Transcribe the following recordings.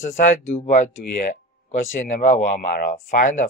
exercise 2.2ရဲ့ question number 1မှာတော့ find the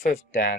fifth term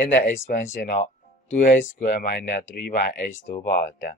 in the expansion of 2x square minus 3 by x တို့ပါတန်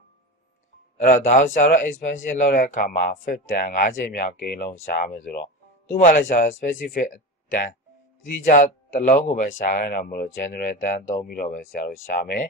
အဲ့တော့ဒါကိုရှာတော့ expansion လုပ်တဲ့အခါမှာ fifth term 5ချိန်မြောက်ကိန်းလုံးရှာရမယ်ဆိုတော့သူ့မှာလည်းရှာတော့ specific term ဒီကြတစ်လုံးကိုပဲရှာရတာမလို့ general term သုံးပြီးတော့ပဲရှာလို့ရှာမယ်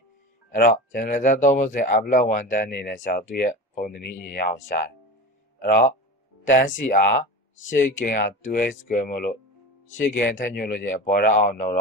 အဲ့တော့ general term သုံးဖို့ဆိုရင် a plus 1 term အနေနဲ့ရှာသူ့ရဲ့ပုံသဏ္ဍာန်အရင်ရအောင်ရှာတယ်အဲ့တော့ tan CR ရှေ့က င်က 2x square မလို့ရှေ့ကင်ထက်ညွှန်လို့ချင်းအပေါ်ရအောင်တော့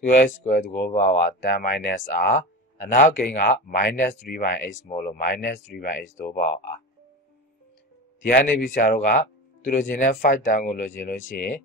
2x square တကိုးပါပါ tan minus r အနောက်ကင်က minus 3 by x မို့လို့ minus 3 by x တို့ပါအောင်ဒီကနေပြီးဆရာတို့ကသူတို့ချင်းတဲ့5တန်းကိုလိုချင်လို့ရှိရင်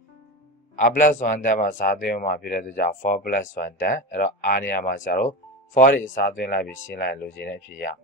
r plus 1တန်းမှာစားသွင်းမှာဖြစ်တဲ့အတွက်ကြောင့်4 plus 1တန်းအဲ့တော့ r နေရာမှာဆရာတို့4တွေအစားသွင်းလိုက်ပြီးရှင်းလိုက်လိုချင်တဲ့ဖြစ်ရအဲ့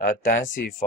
တော့ tan c4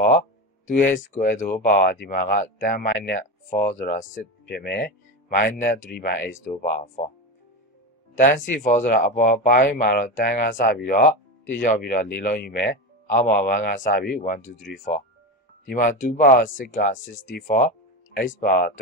2x square တို့ပါပါဒီမှာက tan minus 4ဆိုတော့6ဖြစ်မယ် minus 3 by x တို့ပါ4 tan c4 ဆိုတာအပေါ်ပိုင်းမှာတော့ tan ကစပြီးတော့တိရောက်ပြီးတော့လေးလုံးယူမယ်အောက်မှာ1ကစပြီး1 2 3 4ဒီမှာ2 power 6က64 x power 12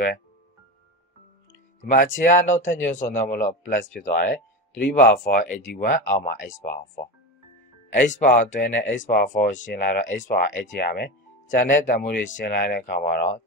ဒီမှာအခြေအနှုတ်ထညွှန်းဆုံးတော့မလို့ plus ဖြစ်သွားတယ်3 power 4 81အောက်မှာ x power 4 x power 12နဲ့ x power 4ရှင်းလိုက်တော့ x power 8ရမယ်ကျန်တဲ့တန်ဖိုးတွေရှင်းလိုက်တဲ့အခါမှာတော့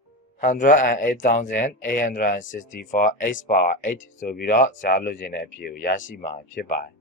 108,864 x power 8ဆိုပြီးတော့ရှားလို့ခြင်းတဲ့အဖြေကိုရရှိမှာဖြစ်ပါတယ်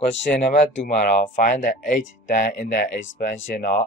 Question number 2မှာတော့ find the 8 term in the expansion of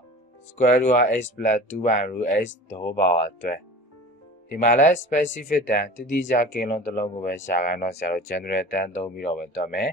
square root of x plus 2 by root x the whole power 12ဒီမှာလဲ specific term တတိကျကိန်းလုံးတစ်လုံးကိုပဲရှာခိုင်းတော့ဆရာတို့ general term သုံးပြီးတော့ပဲတွက်မယ်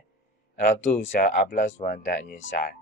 အဲ့တော့သူ့ဆရာ r plus 1 term အရင်ရှာတယ်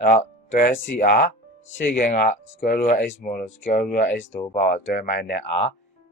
အဲ့တော့ 12cr ရှေ့ကက square root of x မို့လို့ square root of x တို့ပါတော့12 minus r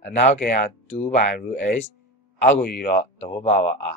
အနောက်ကက2 by root x အောက်ကိုယူတော့တဘောပါပါ r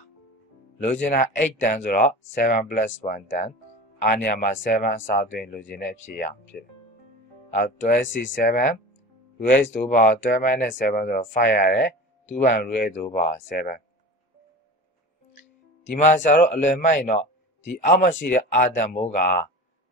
လိုချင်တာ8တန်းဆိုတော့7 plus 1တန်း r နေရာမှာ7အစားသွင်းလိုချင်တဲ့ဖြေရဖြစ်တယ်အဲ 12c7 root x တို့ပါ12 minus 7ဆိုတော့5ရတယ်2 by root x တို့ပါ7ဒီမှာဆရာတို့အလွယ်မှတ်ရင်တော့ဒီအောက်မှာရှိတဲ့ r တန်မိုးက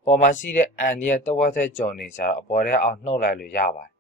ပေါ်မှာရှိတဲ့အန်ရဲ့တဝက်ထက်ကျော်နေကြတော့အပေါ်ထဲအောင်နှုတ်လိုက်လို့ရပါတယ်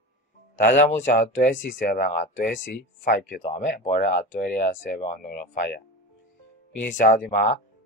။ဒါကြောင့်မို့ဆရာတွဲ C7 ကတွဲ C5 ဖြစ်သွားမယ်။အပေါ်ထဲကတွဲရ7အောင်နှုတ်တော့5ရ။ပြီးရင်ဆရာဒီမှာ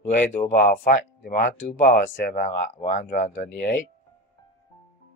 root 2 power 5ဒီမှာ2 power 7က128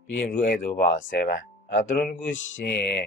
ပြီးရင် root 2 power 7အဲသူတို့ကရှင်း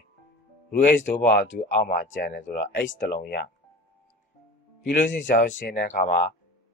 root 2 power 2အောက်မှာကျန်တယ်ဆိုတော့ h တလုံးရပြီးလို့ရှိရင်ဆရာရှင်းတဲ့အခါမှာ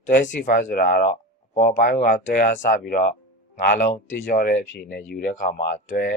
တွဲ C5 ဆိုတာကတော့ ပေါ်ပိုင်းကတွဲရစပြီးတော့ငါးလုံးတိကျော်တဲ့အဖြစ်နဲ့ယူတဲ့ခါမှာတွဲ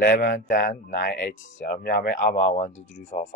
11 10 9 8ဆရာမြမယ်အမှာ1 2 3 4 5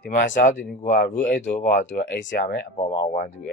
ဒီမှာရှားတင်ကူက root 8တို့ပါသူက8ဆရာမယ်အပေါ်မှာ1 2 8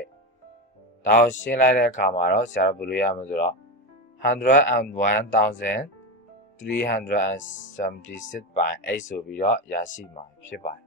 ဒါကိုရှင်းလိုက်တဲ့အခါမှာတော့ဆရာတို့ဘယ်လိုရမလဲဆိုတော့101,376 by 8ဆိုပြီးတော့ရရှိမှာဖြစ်ပါတယ်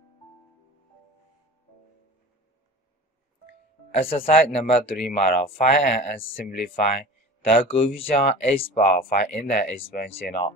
Exercise number 3မှာတော့ find and simplify the coefficient x power 5 in the expansion of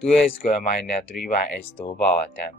2x square minus 3 by x 2 power 10အဲ့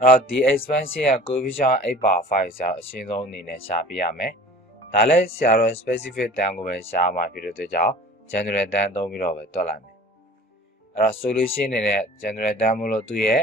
တော့ဒီ expansion ရဲ့ coefficient x power 5ဆရာအရှင်းဆုံးအနေနဲ့ရှာပြရမယ်။ဒါလည်းဆရာတို့ specific term ကိုပဲရှာမှာဖြစ်တဲ့အတွက်ကြောင့် general term သုံးပြီးတော့ပဲတွက်လိုက်မယ်။အဲ့တော့ solution အနေနဲ့ general term မလို့သူ့ရဲ့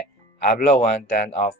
r plus 1 tan of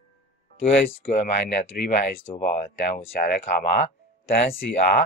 2x square minus 3 by x တို့ပါတန်းကိုရှာတဲ့အခါမှာတန်း CR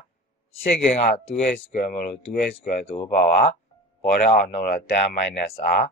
ရှေ့ကင်က 2x square မလို့ 2x square တို့ပါပါပေါ်တဲ့အောင်နှုတ်တော့တန်း minus r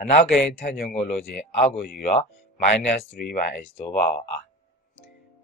အနောက်ကင်ထက်ညွန်ကိုလိုချင်အောက်ကိုယူတော့ minus 3 by x တို့ပါပါ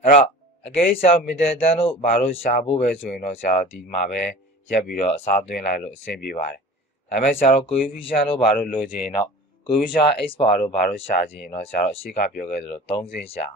အဲ့တော့အကိစ္စမီတာတန်းတို့ဘာလို့ရှာဖို့ပဲဆိုရင်တော့ဆရာဒီမှာပဲရက်ပြီးတော့အစားသွင်းလိုက်လို့အဆင်ပြေပါတယ်ဒါပေမဲ့ဆရာတို့ coefficient တို့ဘာလို့လိုချင်တော့ ကိုဝီရှာ x bar တို့ဘာလို့ရှာကြည့်ရင်တော့ဆရာတို့အရှိကပြောခဲ့သလို၃စင်းရှာ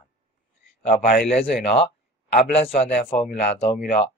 အဲ့ဘာတွေလဲဆိုရင်တော့ r plus 1တဲ့ formula သုံးပြီးတော့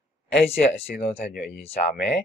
x ရဲ့အရှင်းဆုံးထက်ညွှန်အရင်ရှာမယ်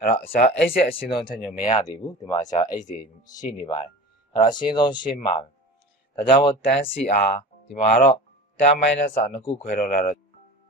အဲ့တော့ဆရာ x ရဲ့အရှင်းဆုံးထက်ညွှန်မရသေးဘူးဒီမှာဆရာ x တွေရှိနေပါတယ်အဲ့တော့အရှင်းဆုံးရှင်းမှာဒါကြောင့်မို့ tan cr ဒီမှာတော့ tan minus r နှစ်ခုခွဲတော့လာတော့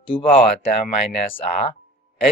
2 power tan minus r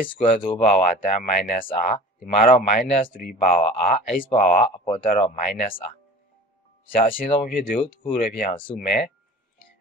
x square 2 power tan minus r ဒီမှာတော့ minus 3 power r x power အပေါ်တက်တော့ minus r ရှာအရှင်းဆုံးမဖြစ်သေးဘူးတစ်ခုတည်းဖြစ်အောင်စုမယ်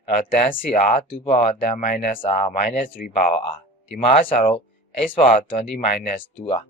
အဲ tan cr 2 power tan minus r minus 3 power r ဒီမှာရှာတော့ x power 20 minus 2r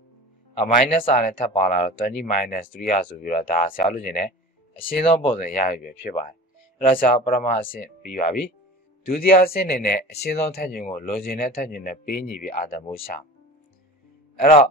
အ minus r နဲ့ထပ်ပါလာတော့20 minus 3r ဆိုပြီးတော့ဒါဆရာလို့ရှင်တယ်အရှင်းဆုံးပုံစံရပြီပဲဖြစ်ပါတယ်အဲ့တော့ဆရာပရမအဆင့်ပြီးပါပြီဒုတိယအဆင့်အနေနဲ့အရှင်းဆုံးထက်ညွန်ကိုလိုချင်တဲ့ထက်ညွန်နဲ့ပေးညီပြီးအာတမိုးရှာအဲ့တော့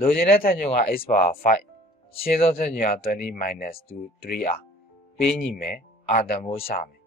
လိုချင်တဲ့ထက်ညွန်က x power 5ရှင်းဆုံးထက်ညွန်က20 minus 2 3r ပေးညီမယ်အာတမိုးရှာမယ်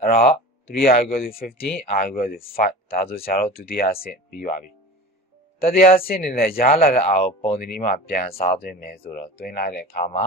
အဲ့တော့ 3r equal to 15 r equal to 5ဒါဆိုဆရာတို့ဒုတိယအဆင့်ပြီးပါပြီတတိယအဆင့်အနေနဲ့ရလာတဲ့အာကိုပုံသဏ္ဍာန်မှာပြန်စားသွင်းမယ်ဆိုတော့တွင်းလိုက်တဲ့အခါမှာ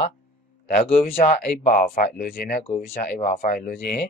ဒါ coefficient 8 power 5လိုချင်တဲ့ coefficient 8 power 5လိုချင်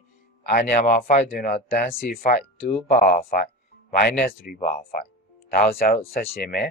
အာညာမှာ5တွင်တော့ tan c5 2 power 5 minus 3 power 5ဒါကိုဆရာတို့ဆက်ရှင်းမယ်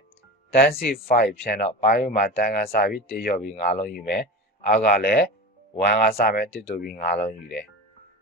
tan c5 ဖြန်တော့ပိုင်းမှာ tan ကစပြီးတရော့ပြီး၅လုံးယူမယ်အောက်ကလည်း1ကစမယ်တစ်တူပြီး၅လုံးယူတယ်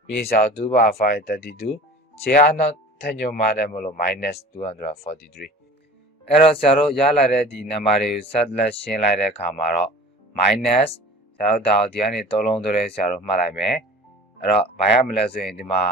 ပြီးရှာ2 power 5 32ခြေအားနောက်ထညွန်ပါတယ်မလို့ minus 243 အဲ့တော့ဆရာတို့ရလာတဲ့ဒီနံပါတ်တွေကိုဆက်လက်ရှင်းလိုက်တဲ့အခါမှာတော့ minus ဆရာတို့ဒါကိုဒီကနေ၃လုံးသွဲဆရာတို့မှတ်လိုက်မယ်အဲ့တော့ဘာရမလဲဆိုရင်ဒီမှာ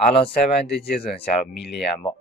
အားလုံး7 digit ဆိုရင်ဆရာတို့ million ပေါ့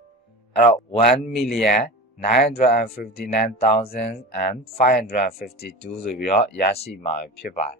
အဲ့တော့1 million 955,552ဆိုပြီးတော့ရရှိမှာဖြစ်ပါတယ်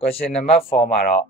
Question number 4မှာတော့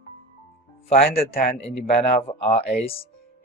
find the 10 independent of all x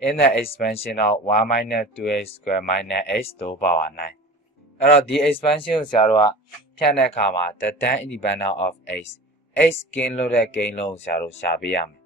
in the expansion of 1 minus 2x square minus x တို့ပါပါ9အဲ့တော့ဒီ expansion ကိုဆရာတို့ကဖြတ်တဲ့အခါမှာ the 10 independent of x x ကင်းလို့တဲ့ကိန်းလုံးဆရာတို့ရှာပေးရမယ်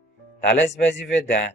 ဒါလည်း specific တန်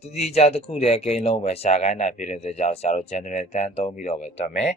တူတီကြတစ်ခုတည်းကိန်းလုံးပဲရှာခိုင်းတာဖြစ်တဲ့အတွက်ကြောင့်ဆရာတို့ general တန်သုံးပြီးတော့ပဲတွက်မယ်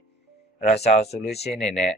အဲ့တော့ဆရာတို့ solution အနေနဲ့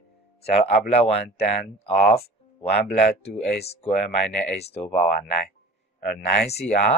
ဆရာတို့ a plus 1 tan of 1 plus 2x square minus x တို့ပါပါ9အဲ့တော့ 9cr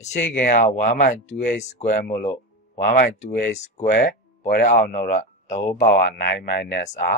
အရှိခင်က1 minus 2x square မို့လို့1 minus 2x square ပေါ်တဲ့အောင်တော့တော့ပါပါ9 minus r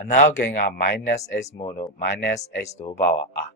အနောက်ကင်က minus x မို့လို့ minus x တို့ပါပါ r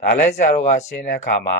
ဒါလဲဆရာတို့ကရှင်းတဲ့အခါမှာ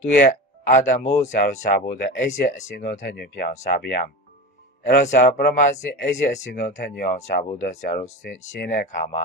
သူ့ရဲ့ အာတမိုးဆရာတို့ရှာဖို့တဲ့ x ရဲ့အရှင်းဆုံးထက်ညွန်ဖြစ်အောင်ရှာပြရမယ်အဲ့တော့ဆရာတို့ပရမစင် x ရဲ့အရှင်းဆုံးထက်ညွန်အောင်ရှာဖို့တဲ့ဆရာတို့ရှင်းတဲ့အခါမှာ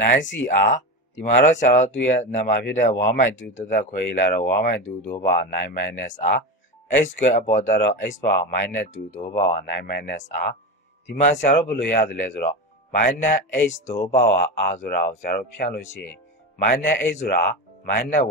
9cr ဒီမှာတော့ဆရာတို့သူ့ရဲ့နံပါတ်ဖြစ်တဲ့1/2တသက်ခွဲရေးလာတော့1/2တို့ပါ 9 r x square အပေါ်တက်တော့ x power -2 တို့ပါ9 r ဒီမှာဆရာတို့ဘယ်လိုရသလဲဆိုတော့ -x တို့ပါ r ဆိုတာကိုဆရာတို့ဖြတ်လို့ရှိရင် -x ဆိုတာ -1 နဲ့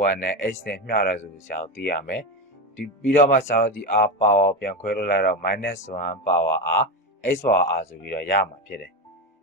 h နဲ့မျှတယ်ဆိုဆရာတို့သိရမယ်ဒီပြီးတော့မှဆရာတို့ဒီ r power ပြန်ခွဲလို့လိုက်တော့ -1 power r h power r ဆိုပြီးတော့ရမှာဖြစ်တယ်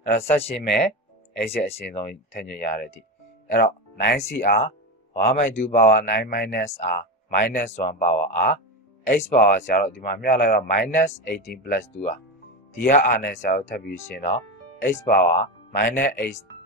အဲ့တော့ဆက်ရှင်းမယ် h ရဲ့အရှင်းဆုံးထည့်ညွှန်ရတဲ့ဒီအဲ့တော့ 9cr 1/2 power 9 minus r minus 1 power r h power ဆရာတို့ဒီမှာမျှလိုက်တော့ minus 18 plus 2r ဒီက r နဲ့ဆရာတို့ထပ်ပြီးရှင်းတော့ h power minus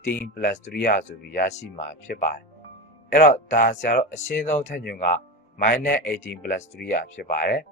18 plus 3r ဆိုပြီးရရှိမှာဖြစ်ပါတယ် အဲ့တော့ဒါဆရာတို့အရှင်းဆုံးထက်ညွန်က minus 18 plus 3r ဖြစ်ပါတယ်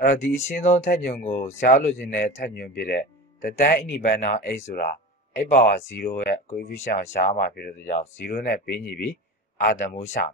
အဲ့တော့ဒီအရှင်းဆုံးထက်ညွန်ကိုဆရာလိုချင်တဲ့ထက်ညွန်ဖြစ်တဲ့ the tan independent h ဆိုတာ8 power 0ရဲ့ coefficient ကိုရှားမှာဖြစ်တဲ့ကြောင့်0နဲ့ပေးညီပြီးအာတမိုးရှာ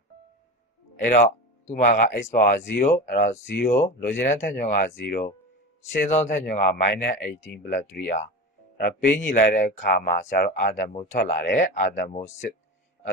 အဲ့တော့သူ့မှာက x power 0အဲ့တော့0လိုချင်တဲ့ထက်ညွန်က0ရှင်းဆုံးထက်ညွန်က -18 3r အဲ့ပေးညီလိုက်တဲ့အခါမှာဆရာတို့အာတမိုးထွက်လာတယ်အာတမိုးစစ်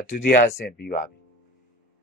ဒုတိယအဆင့်ပြီးပါပြီ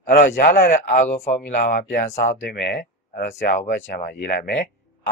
အဲ့တော့ရလာတဲ့ argo formula မှာပြန်စားသွင်းမယ်အဲ့တော့ဆရာဟိုဘက်ခြမ်းမှာရေးလိုက်မယ်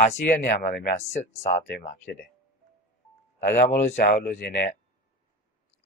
r ရှိတဲ့နေရာမှာလည်းများစစ်စားသွင်းမှာဖြစ်တယ်ဒါကြောင့်မလို့ဆရာတို့လိုချင်တဲ့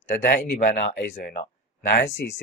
တဒန်း independent a ဆိုရင်တော့ 9c6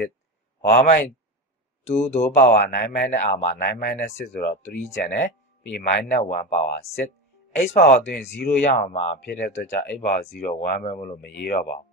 1 2ဒိုးပါဝါ9 minus r မှာ9 minus 6ဆိုတော့3ကျန်တယ်ပြီး minus 1ပါဝါ6 h power တွင်0ရအောင်မှာဖြစ်တဲ့အတွက်ကြောင့် h power 0 1ပဲမလို့မရေးတော့ပါဘူး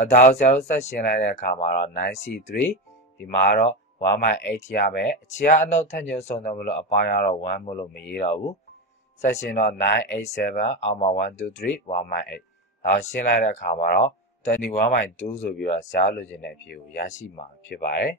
အဲဒါကိုဆရာတို့ဆက်ရှင်းလိုက်တဲ့အခါမှာတော့ 9c3 ဒီမှာတော့1/8ရမယ်အခြေအနှုတ်ထက်ညွှန်းဆုံးတယ်မလို့အပေါင်းရတော့1မလို့မရေးတော့ဘူးဆက်ရှင်းတော့987အောက်မှာ1 2 3 1/8ဒါရှင်းလိုက်တဲ့အခါမှာတော့21/2ဆိုပြီးတော့ရှားလိုချင်တဲ့အဖြေကိုရရှိမှာဖြစ်ပါတယ်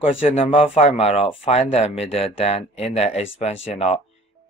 Question number 5မှာတော့ find the middle term in the expansion of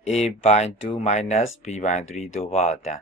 a by 2 minus b by 3တို့ပါတန်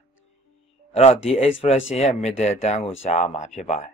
အဲ့တော့ဒီ expression ရဲ့ middle term ကိုရှာရမှာဖြစ်ပါတယ်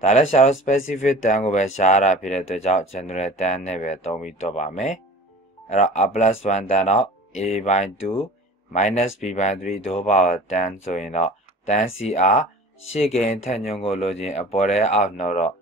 ဒါလည်းရှာလို့ specific term ကိုပဲရှာရတာဖြစ်တဲ့အတွက်ကြောင့် general term နဲ့ပဲသုံးပြီးတော့ပါမယ်အဲ့တော့ a plus 1 term တော့ a by 2 minus b by 3တို့ပါတန်ဆိုရင်တော့ tan cr ရှေ့ကိန်းထက်ညွန်ကိုလိုချင်အပေါ်ထဲအောက်နှောတော့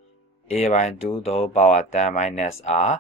a by 2တို့ပါ tan minus r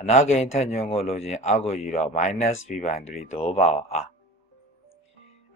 အနောက်ကိန်းထက်ညွန်ကိုလိုချင်အောက်ကိုယူတော့ minus b by 3တို့ပါ r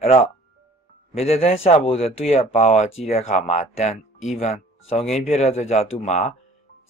အဲ့တော့မေတ္တန်ရှာဖို့ဆိုသူ့ရဲ့ power ကြည့်တဲ့အခါမှာ10 even စုံကိန်းဖြစ်တဲ့အတွက်ကြောင့်သူ့မှာ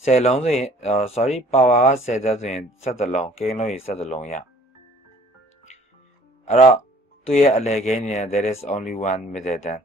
10လုံးဆိုရင် sorry power က10သက်ဆိုရင်17လုံးကိန်းလုံးရင်17လုံးရအဲ့တော့သူ့ရဲ့အလယ်ကိန်းနေနဲ့ there is only one middle term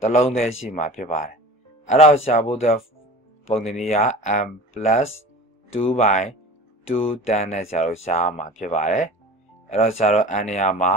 တလုံးတည်းရှိမှာဖြစ်ပါတယ်အဲ့တော့ရှာဖို့တဲ့ပုံသဏ္ဍာန်က m 2 by 2 tan နဲ့ဆရာတို့ရှားမှာဖြစ်ပါတယ်အဲ့တော့ဆရာတို့ n နေရာမှာ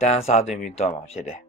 tan စားသွင်းပြီးတော့မှာဖြစ်တယ်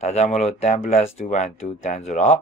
ဒါကြောင့်မလို့10 2 by 2 tan ဆိုတော့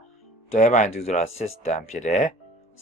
12 by 2ဆိုတော့6 tan ဖြစ်တယ်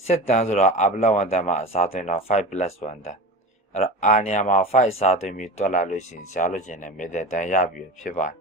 6 tan ဆိုတော့ r 1 tan မှာအစားသွင်းတော့5 1 tan အဲ့တော့ r နေရာမှာ5အစားသွင်းပြီးတွက်လိုက်လို့ရှိရင်ရှားလို့ကျင်တဲ့ middle tan ရပြီဖြစ်ပါတယ်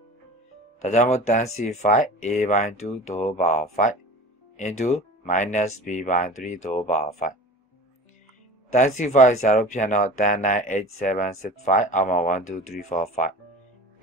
ဒါကြောင့်မို့ tan c5 a by 2 the whole power 5 into minus b by 3 the whole power 5 tan c5 ဆရာတို့ပြန်တော့ tan 9 8 7 6 5အောက်မှာ1 2 3 4 5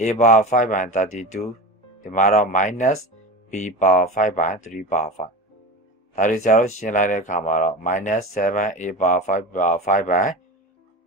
a power 5 by 32ဒီမှာတော့ minus b power 5 by 3 power 5ဒါတွေကျတော့ရှင်းလိုက်တဲ့အခါမှာတော့ minus 7 a power 5 power 5 by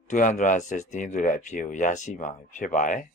216ဆိုတဲ့အဖြေကိုရရှိမှာဖြစ်ပါတယ်